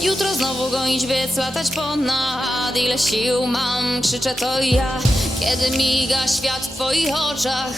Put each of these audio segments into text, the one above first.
Jutro znowu gonić, by latać ponad Ile sił mam, krzyczę to ja. Kiedy miga świat w twoich oczach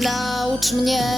Naucz mnie.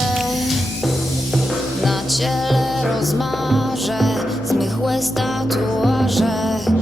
Na ciele rozmarzę Zmychłe statuaże.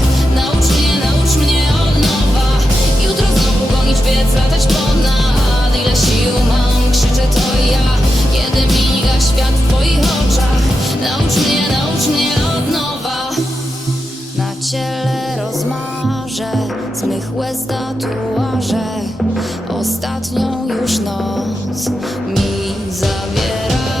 mi zabiera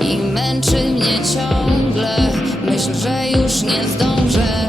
i męczy mnie ciągle. Myśl, że już nie zdążę,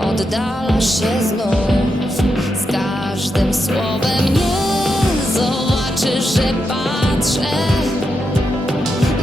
oddalasz się znów z każdym słowem. Nie zobaczysz, że patrzę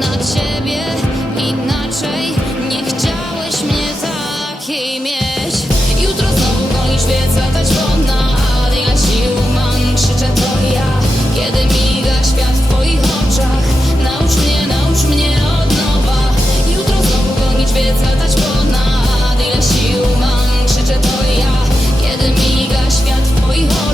na ciebie inaczej.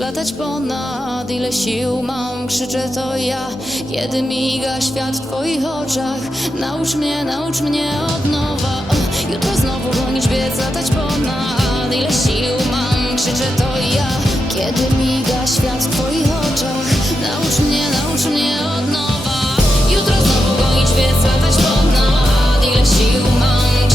Latać ponad ile sił mam, krzyczę to ja. Kiedy miga świat w twoich oczach Naucz mnie, naucz mnie od nowa. O, Jutro znowu gonić biec, latać ponad ile sił mam, krzyczę to ja. Kiedy miga świat w twoich oczach Naucz mnie, naucz mnie od nowa. Jutro znowu gonisz biec,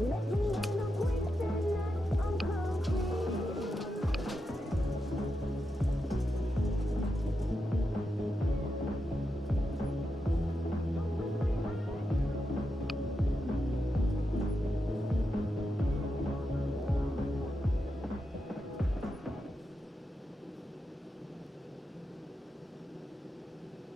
Let me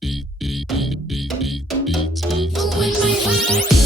beat, beat, beat, beat, beat, beat, beat, beat.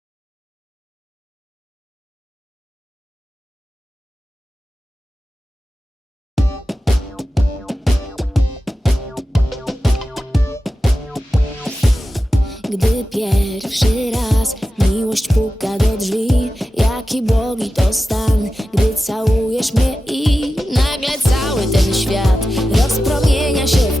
Gdy pierwszy raz miłość puka do drzwi Jaki błogi to stan, gdy całujesz mnie i Nagle cały ten świat rozpromienia się w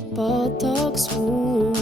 potok słów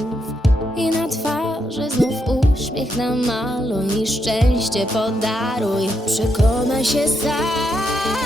I na twarzy znów uśmiech namaluj I szczęście podaruj. Przekonaj się sam.